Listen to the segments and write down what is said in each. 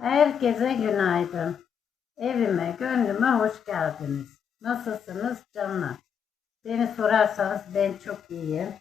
Herkese günaydın. Evime, gönlüme hoş geldiniz. Nasılsınız canlar? Beni sorarsanız ben çok iyiyim.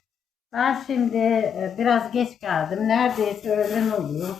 Ben şimdi e, biraz geç geldim. Neredeyse öğlen oluyor.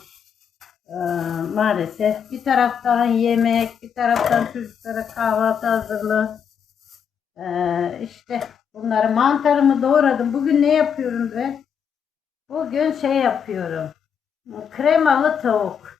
Ee, maalesef. Bir taraftan yemek, bir taraftan çocuklara kahvaltı hazırlığı. Ee, işte bunları mantarımı doğradım. Bugün ne yapıyorum ben? Bugün şey yapıyorum. Kremalı tavuk.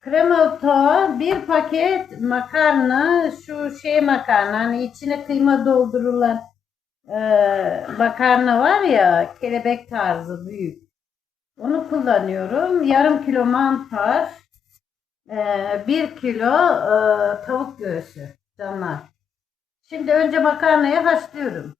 Kremalı tavuğa bir paket makarna, şu şey makarna, hani içine kıyma doldurulan e, makarna var ya, kelebek tarzı büyük. Onu kullanıyorum. Yarım kilo mantar, e, bir kilo e, tavuk göğsü canlar. Şimdi önce makarnayı haşlıyorum.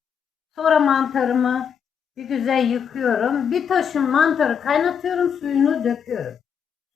Sonra mantarımı bir güzel yıkıyorum. Bir taşın mantarı kaynatıyorum, suyunu döküyorum.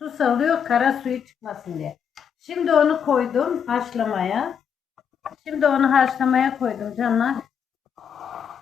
Su salıyor kara suyu çıkmasın diye. Şimdi onu koydum haşlamaya. Şimdi onu haşlamaya koydum canlar.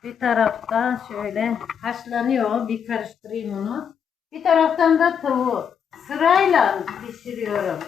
Bir taraftan şöyle haşlanıyor. Bir karıştırayım onu. Bir taraftan da tavuğu sırayla pişiriyorum.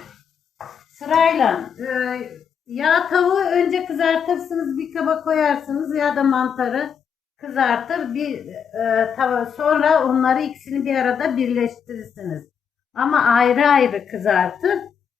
Sırayla. Ee, ya tavuğu önce kızartırsınız bir kaba koyarsınız ya da mantarı kızartır bir e, tava sonra onları ikisini bir arada birleştirirsiniz. Ama ayrı ayrı kızartır.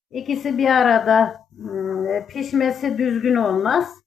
İkisi bir arada hmm, pişmesi düzgün olmaz.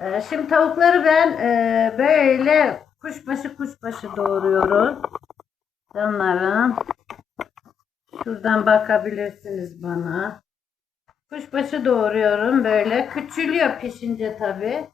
Ee, Şimdi tavukları ben e, böyle kuşbaşı kuşbaşı doğruyorum. Canlarım. Şuradan bakabilirsiniz bana. Kuşbaşı doğruyorum böyle. Küçülüyor pişince tabi.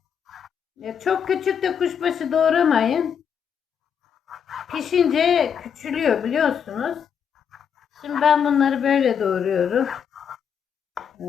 Çok küçük de kuşbaşı doğramayın. Pişince küçülüyor biliyorsunuz. Şimdi ben bunları böyle doğruyorum. Ee,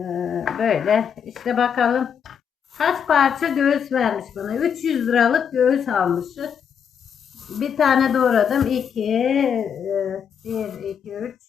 böyle. İşte bakalım. Kaç parça göğüs vermiş bana. 300 liralık göğüs almışız. Bir tane doğradım. 2, 1, 2, 3,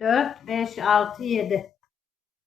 4, 5, 6, 7.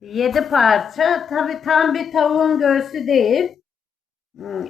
7 parça. Tabi tam bir tavuğun göğsü değil.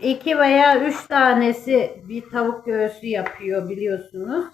2 veya 3 tanesi bir tavuk göğsü yapıyor biliyorsunuz.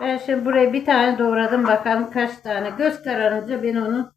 Ben şimdi buraya bir tane doğradım. Bakalım kaç tane. Göz kararınca ben onun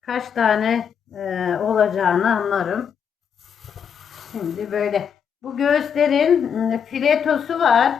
kaç tane e, olacağını anlarım. Şimdi böyle. Bu göğüslerin e, filetosu var.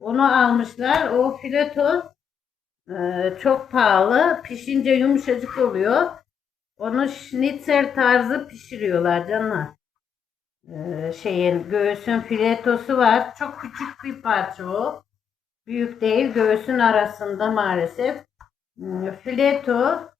Onu almışlar. O fileto e, çok pahalı. Pişince yumuşacık oluyor. Onu schnitzel tarzı pişiriyorlar canlar. E, şeyin göğsün filetosu var. Çok küçük bir parça o. Büyük değil. Göğsün arasında maalesef. Hmm, Fileto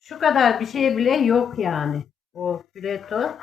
şu kadar bir şey bile yok yani. O fileto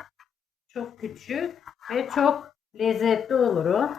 çok küçük ve çok lezzetli olur o.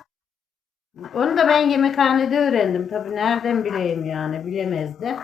Onu da ben yemekhanede öğrendim. Tabii nereden bileyim yani bilemezdim.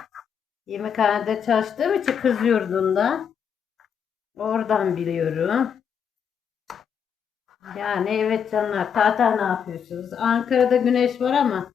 Yemekhanede çalıştığım için kız yurdunda. Oradan biliyorum. Yani evet canlar. Tata ne yapıyorsunuz? Ankara'da güneş var ama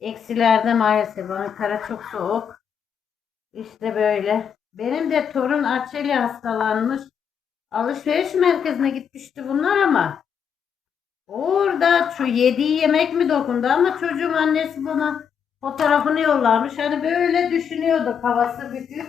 eksilerde maalesef. Ankara çok soğuk. İşte böyle. Benim de torun Açeli hastalanmış. Alışveriş merkezine gitmişti bunlar ama orada şu yediği yemek mi dokundu ama çocuğun annesi bana fotoğrafını yollamış. Hani böyle düşünüyordu havası bütün.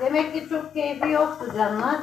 Demek ki çok keyfi yoktu canlar.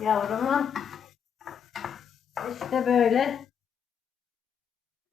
Yavrumun. İşte böyle.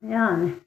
Yani.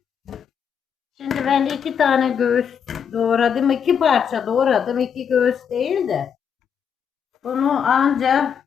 Şimdi ben iki tane göğüs doğradım. iki parça doğradım. iki göğüs değil de. Bunu anca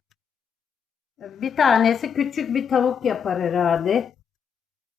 bir tanesi küçük bir tavuk yapar herhalde.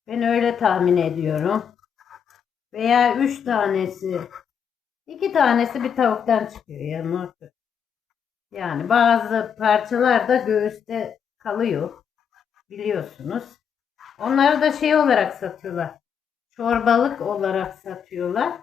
Ben öyle tahmin ediyorum. Veya üç tanesi. iki tanesi bir tavuktan çıkıyor yani muhakkak. Yani bazı parçalar da göğüste kalıyor. Biliyorsunuz. Onları da şey olarak satıyorlar çorbalık olarak satıyorlar.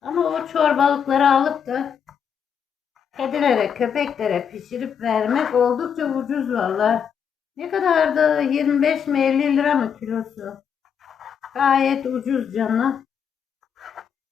Ama o çorbalıkları alıp da kedilere, köpeklere pişirip vermek oldukça ucuz valla. Ne kadardı? 25 mi 50 lira mı kilosu? Gayet ucuz canım.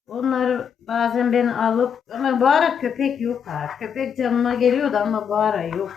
Onları bazen ben alıp ama bu ara köpek yok ha. Köpek canıma geliyordu ama bu ara yok.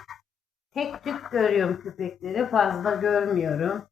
Tek tük görüyorum köpekleri fazla görmüyorum.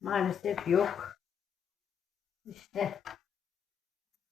Maalesef yok. İşte.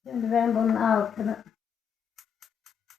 Şimdi ben bunun altını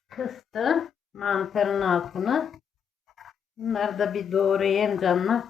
kıstım mantarın altını. Bunları da bir doğrayayım canlar.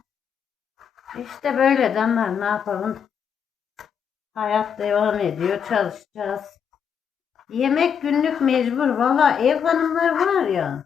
İşte böyle canlar ne yapalım. Hayat devam ediyor. Çalışacağız. Yemek günlük mecbur. Valla ev hanımları var ya.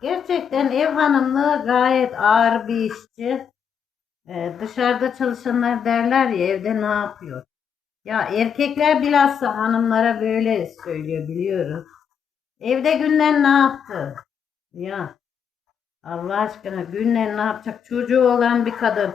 Gerçekten ev hanımlığı gayet ağır bir işçi. Ee, dışarıda çalışanlar derler ya evde ne yapıyor? Ya erkekler bilhassa hanımlara böyle söylüyor biliyoruz. Evde günler ne yaptı? Ya Allah aşkına günler ne yapacak? Çocuğu olan bir kadın.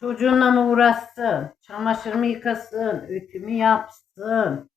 Çocuğunla mı uğraşsın? Çamaşır mı yıkasın? Ütü mü yapsın?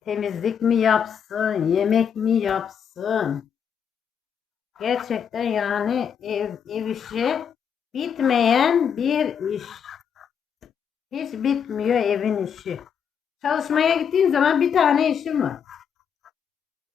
Temizlik mi yapsın? Yemek mi yapsın? Gerçekten yani ev, ev işi bitmeyen bir iş. Hiç bitmiyor evin işi. Çalışmaya gittiğin zaman bir tane işin var.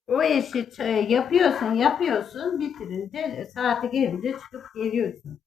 O işi ç- yapıyorsun, yapıyorsun, bitirince saati gelince çıkıp geliyorsun.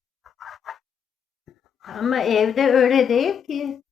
Ama evde öyle değil ki.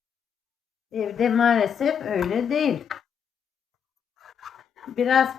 Evde maalesef öyle değil. Biraz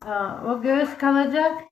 aa, o göğüs kalacak.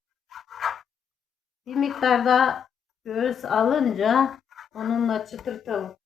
Bir miktar daha göğüs alınca onunla çıtır tavuk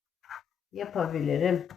yapabilirim.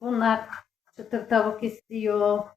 Bunlar çıtır tavuk istiyor.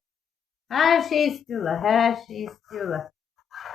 Her şey istiyorlar. Her şey istiyorlar.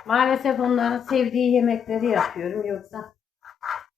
Maalesef onların sevdiği yemekleri yapıyorum. Yoksa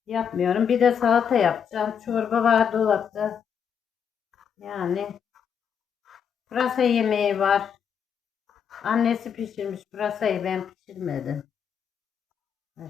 yapmıyorum. Bir de salata yapacağım. Çorba var dolapta. Yani pırasa yemeği var. Annesi pişirmiş pırasayı ben pişirmedim.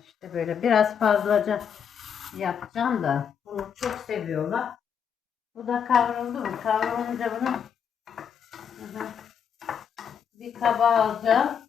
İşte böyle biraz fazlaca yapacağım da bunu çok seviyorlar. Bu da kavruldu mu? Kavrulunca bunu bir kaba alacağım.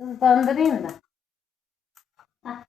Hızlandırayım da. Heh.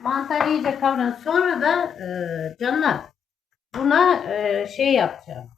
Mantar iyice kavrulun. Sonra da e, canlar buna e, şey yapacağım.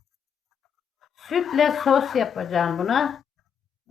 Sütle sos yapacağım buna.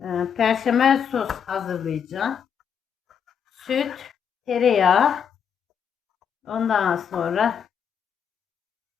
E, perşemel sos hazırlayacağım. Süt, tereyağı. Ondan sonra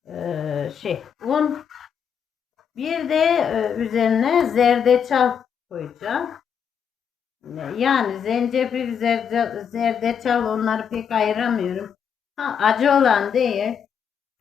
e, şey un. Bir de e, üzerine zerdeçal koyacağım. Yani zencefil, zerde, zerdeçal onları pek ayıramıyorum. Ha, acı olan değil,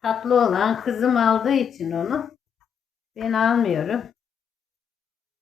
tatlı olan kızım aldığı için onu ben almıyorum.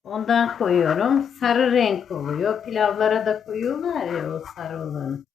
Ondan koyuyorum. Sarı renk oluyor. Pilavlara da koyuyorlar ya o sarı olanı.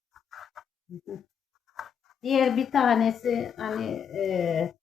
Diğer bir tanesi hani e,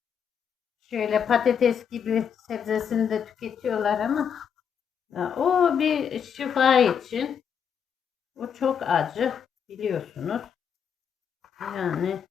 şöyle patates gibi sebzesini de tüketiyorlar ama o bir şifa için. O çok acı biliyorsunuz. Yani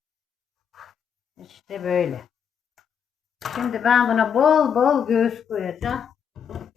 işte böyle. Şimdi ben buna bol bol göğüs koyacağım.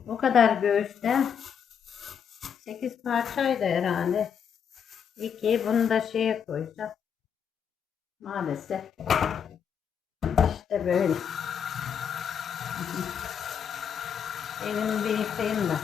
O kadar göğüsten 8 parçaydı herhalde. 2 bunu da şeye koyacağım. Maalesef. İşte böyle. Elimi bir yıkayayım da.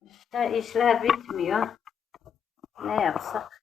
İşte işler bitmiyor. Ne yapsak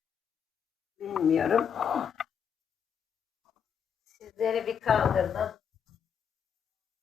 bilmiyorum. Sizleri bir kaldırdım.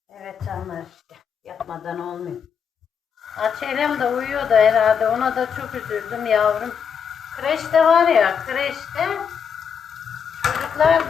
Evet canlar işte. Yatmadan olmuyor. Açelem de uyuyor da herhalde. Ona da çok üzüldüm yavrum. Kreşte var ya kreşte çocuklar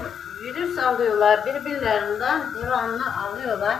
virüs alıyorlar birbirlerinden devamlı alıyorlar.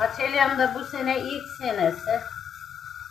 Açelyam da bu sene ilk senesi.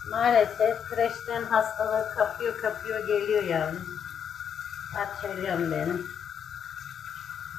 Maalesef kreşten hastalığı kapıyor kapıyor geliyor yavrum. Açelyam benim.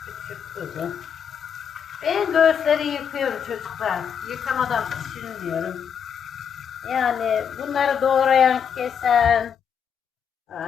Küçük kuzum. Ben göğüsleri yıkıyorum çocuklar. Yıkamadan pişirmiyorum. Yani bunları doğrayan, kesen,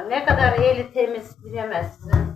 ne kadar eli temiz bilemezsin.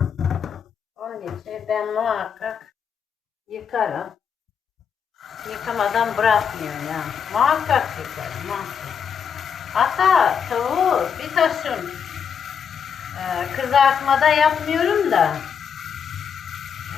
Onun için ben muhakkak yıkarım. Yıkamadan bırakmıyorum yani. Muhakkak yıkarım, muhakkak. Hatta tavuğu bir taşım e, kızartmada yapmıyorum da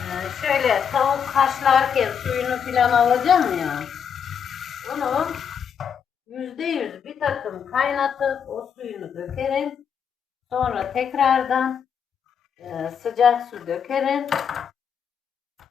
ee, şöyle tavuk haşlarken suyunu filan alacağım ya. Bunu yüzde yüz bir takım kaynatıp o suyunu dökerim. Sonra tekrardan e, sıcak su dökerim.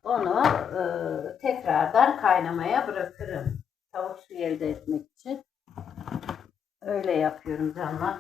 Onu e, tekrardan kaynamaya bırakırım. Tavuk suyu elde etmek için. öyle yapıyorum canlar.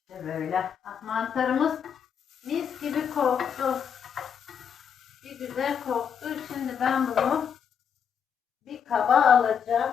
İşte böyle. Ah, Mantarımız mis gibi koktu. Bir güzel koktu. Şimdi ben bunu bir kaba alacağım.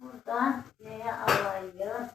Buradan neye alayım?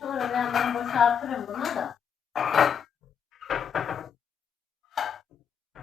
Sonra ben bunu boşaltırım buna da.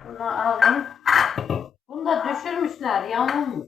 Bunu aldım. Bunu da düşürmüşler yamulmuş.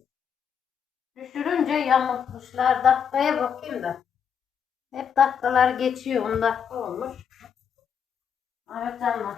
Düşürünce yamultmuşlar. Dakikaya bakayım da. Hep dakikalar geçiyor. 10 dakika olmuş. Evet canlar.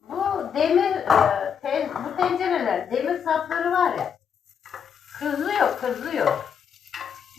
Bu demir e, bu tencereler demir sapları var ya kızıyor kızıyor.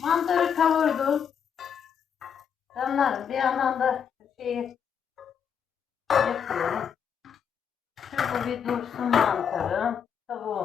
Mantarı kavurdum. Canlarım bir yandan da şeyi yapıyorum. Şu bu bir dursun mantarı.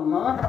Tavuğumu.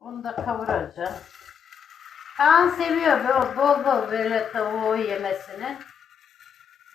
Onu da kavuracağım. Kaan seviyor bol bol, bol böyle tavuğu yemesini.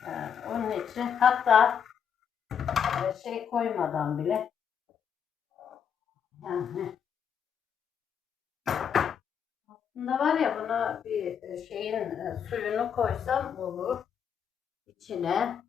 Ee, onun için hatta e, şey koymadan bile yani aslında var ya buna bir e, şeyin e, suyunu koysam olur içine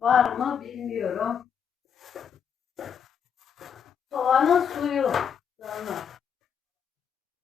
var mı bilmiyorum soğanın suyu sonra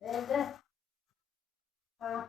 evde ha,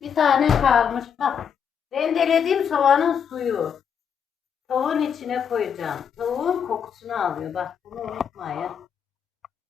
bir tane kalmış bak rendelediğim soğanın suyu Tavuğun içine koyacağım. Tavuğun kokusunu alıyor. Bak bunu unutmayın.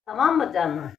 Tamam mı canlar?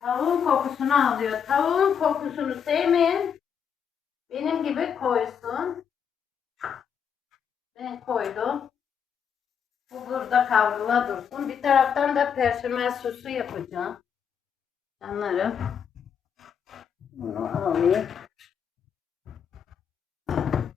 Tavuğun kokusunu alıyor. Tavuğun kokusunu sevmeyen benim gibi koysun. Ben koydum. Bu burada kavrula dursun. Bir taraftan da perşemel sosu yapacağım. Canlarım. Bunu alayım.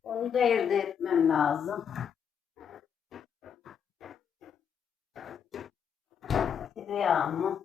Onu da elde etmem lazım. Tereyağımı.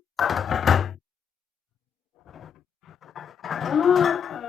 Bunu e,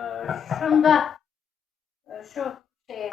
şunda e, şu şey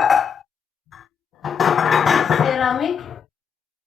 seramik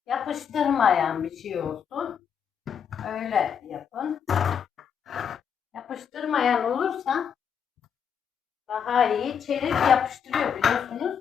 yapıştırmayan bir şey olsun. Öyle yapın. Yapıştırmayan olursa daha iyi. Çelik yapıştırıyor biliyorsunuz.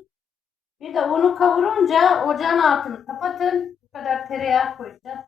Bir de onu kavurunca ocağın altını kapatın. Bu kadar tereyağı koyacağız.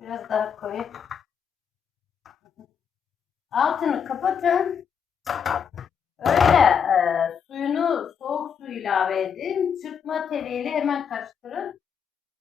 Biraz daha koyayım. Altını kapatın. Öyle e, suyunu soğuk su ilave edin. Çırpma teliyle hemen karıştırın.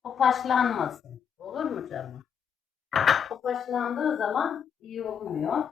Topaşlanmasın. Olur mu canım? Topaşlandığı zaman iyi olmuyor.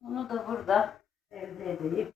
Bunu da burada elde edeyim.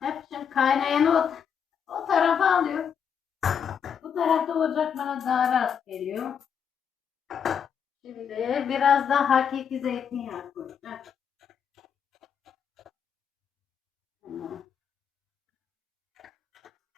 Hep şimdi kaynayanı o, o tarafa alıyor. Bu tarafta ocak bana daha rahat geliyor. Şimdi biraz da hakiki zeytinyağı koyacağım. Tamam.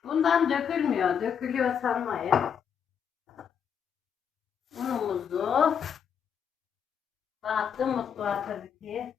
Bundan dökülmüyor. Dökülüyor sanmayın. Unumuzu Dağıttım mutfağa tabii ki.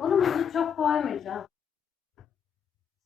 Unumuzu çok koymayacağım.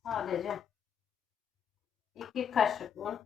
Sadece iki kaşık un.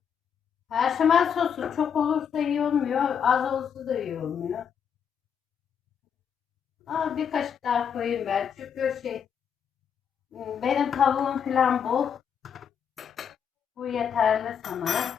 Perşemel sosu çok olursa iyi olmuyor. Az olursa da iyi olmuyor. Aa, bir kaşık daha koyayım ben. Çünkü şey benim tavuğum falan bol. Bu yeterli sanırım.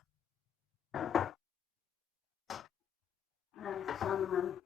Evet sanırım.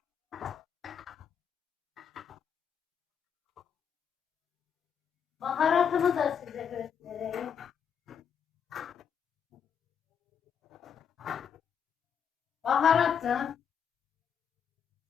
Baharatımı da size göstereyim. Baharatım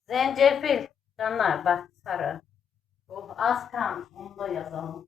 zencefil canlar bak sarı. Oh az kalmış onu da yazalım.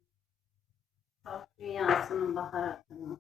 Tat dünyasının baharatını.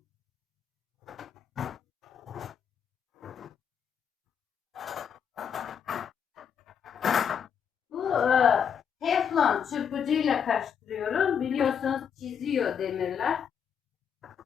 Bu e, teflon çırpıcıyla karıştırıyorum. Biliyorsunuz çiziyor demirler.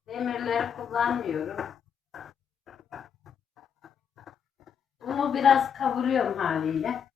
Demirleri kullanmıyorum. Bunu biraz kavuruyorum haliyle.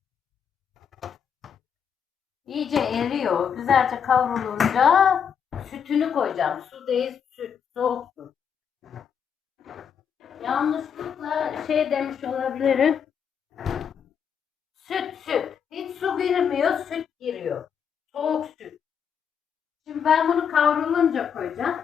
İyice eriyor. Güzelce kavrulunca sütünü koyacağım. Su değil süt. Soğuk su. Yanlışlıkla şey demiş olabilirim. Süt süt. Hiç su girmiyor, süt giriyor. Soğuk süt. Şimdi ben bunu kavrulunca koyacağım.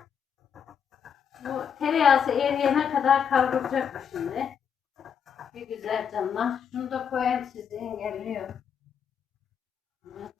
Bu tereyağısı eriyene kadar kavrulacak bu şimdi. Bir güzel canlar. Şunu da koyayım sizi engelliyor. Evet.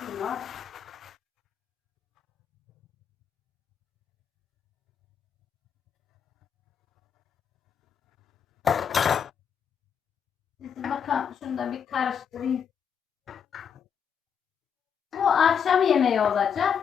Bunlar. Siz bakın şunu da bir karıştırayım. Bu akşam yemeği olacak.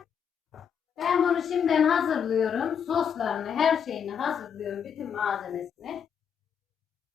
Ben bunu şimdiden hazırlıyorum. Soslarını, her şeyini hazırlıyorum. Bütün malzemesini.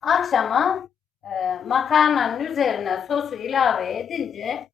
Akşama e, makarnanın üzerine sosu ilave edince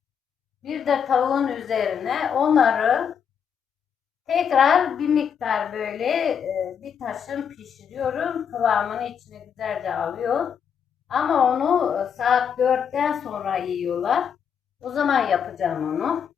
bir de tavuğun üzerine onları tekrar bir miktar böyle e, bir taşın pişiriyorum. Kıvamını içine güzelce alıyor. Ama onu saat 4'ten sonra yiyorlar. O zaman yapacağım onu.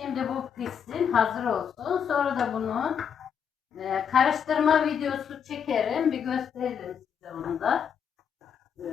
Şimdi bu pişsin, hazır olsun. Sonra da bunu e, karıştırma videosu çekerim. Bir gösteririm size onu da. E,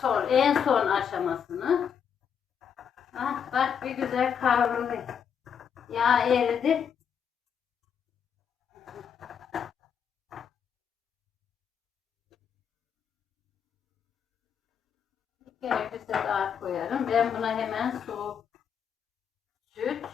son, en son aşamasını. Ah, bak bir güzel kavruluyor. Yağ eridi. Gerekirse daha koyarım. Ben buna hemen soğuk süt,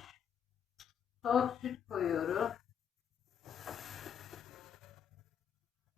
soğuk süt koyuyorum.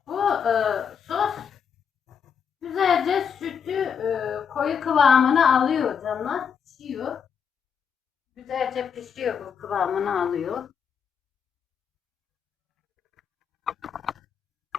Bu e, sos güzelce sütü e, koyu kıvamını alıyor canlar. Pişiyor. Güzelce pişiyor bu kıvamını alıyor.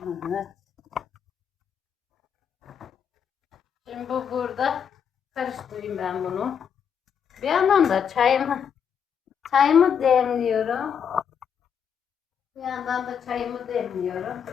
Evet. Şimdi bu burada. Karıştırayım ben bunu. Bir yandan da çayımı çayımı demliyorum. Bir yandan da çayımı demliyorum.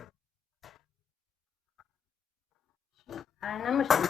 Kaynamış mı?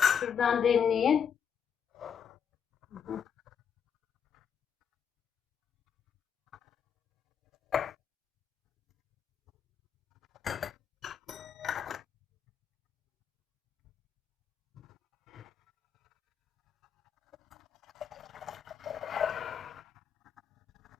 Şuradan demleyeyim.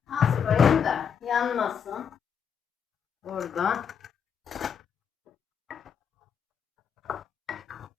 Az koyayım da yanmasın. Burada.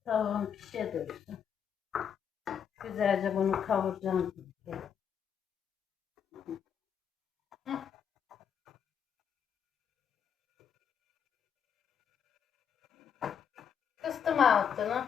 Tavuğum pişe dursun. Güzelce bunu kavuracağım. Kıstım altını.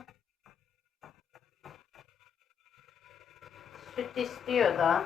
Süt istiyor da.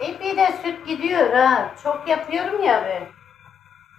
Epey de süt gidiyor ha. Çok yapıyorum ya ben.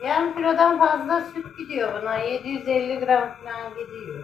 Yarım kilodan fazla süt gidiyor buna. 750 gram falan gidiyor.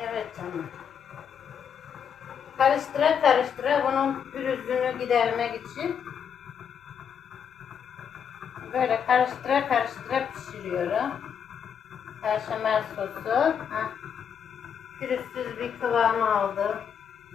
Evet canım. Karıştıra karıştıra bunun pürüzünü gidermek için böyle karıştıra karıştıra pişiriyorum. Kaşamel sosu. Heh. Pürüzsüz bir kıvamı aldı.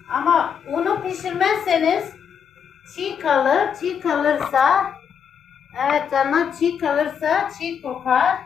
Ama unu pişirmezseniz çiğ kalır. Çiğ kalırsa evet canlar çiğ kalırsa çiğ kokar.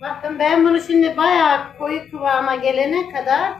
Bakın ben bunu şimdi bayağı koyu kıvama gelene kadar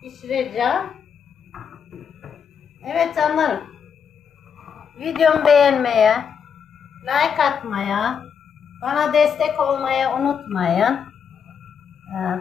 pişireceğim. Evet canlarım. Videomu beğenmeye, like atmaya, bana destek olmayı unutmayın.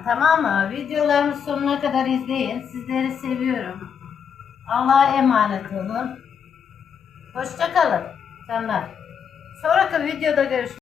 Tamam mı? Videolarımı sonuna kadar izleyin. Sizleri seviyorum. Allah'a emanet olun. Hoşçakalın canlar. Sonraki videoda görüşürüz.